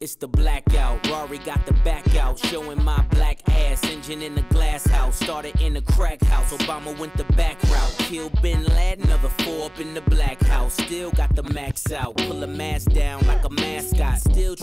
It's the blackout. Rory got the back out, showing my black ass. Engine in the glass house, started in the crack house. Obama went the back route. Kill Bin Laden, another four up in the black house. Still got the max out. Pull a mask down like a mascot. Still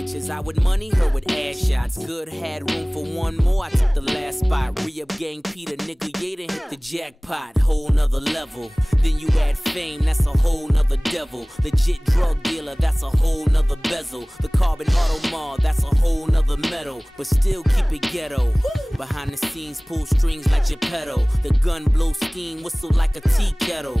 trick with. Money, her with ass shots. Good had room for one more. I took the last spot. Re up gang Peter, nigga, Yaden hit the jackpot. Whole nother level. Then you add fame, that's a whole nother devil. Legit drug dealer, that's a whole nother bezel. The carbon Audemars, that's a whole nother metal. But still keep it ghetto. Behind the scenes, pull strings like Geppetto. The gun blow steam, whistle like a tea kettle.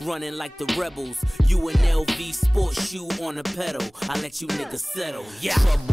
Running like the rebels. You an LV sports shoe on a pedal. I let you niggas settle. Yeah. Trouble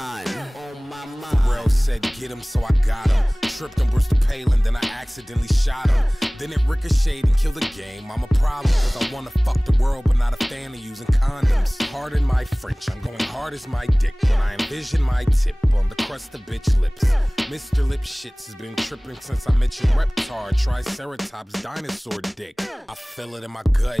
get him, so I got him. Tripped on Bristol Palin, then I accidentally shot him. Then it ricocheted and killed the game. I'm a problem, cause I wanna fuck the world, but not a fan of using condoms. Pardon my French, I'm going hard as my dick when I envision my tip on the crust of bitch lips. Mr. Lip Shits has been tripping since I mentioned Reptar, Triceratops, dinosaur dick. I feel it in my gut.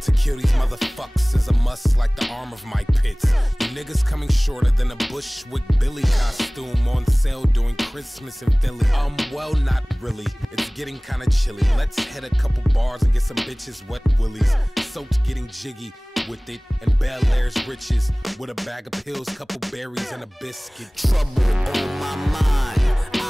To kill these motherfuckers is a must like the arm of my pits. You niggas coming shorter than a Bushwick Billy costume on sale during Christmas in Philly. Um, well, not really. It's getting kinda chilly. Let's hit a couple bars and get some bitches wet willies. Soaked getting jiggy with it and Bel Air's riches with a bag of pills, couple berries, and a biscuit. Trouble on my mind. I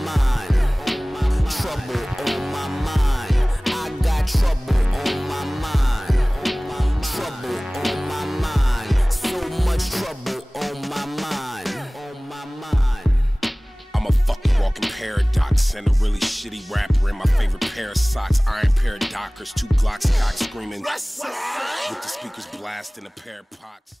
and a really shitty rapper in my favorite pair of socks. Iron pair of Dockers, two Glocks cock screaming. With the speakers blasting a pair of pots.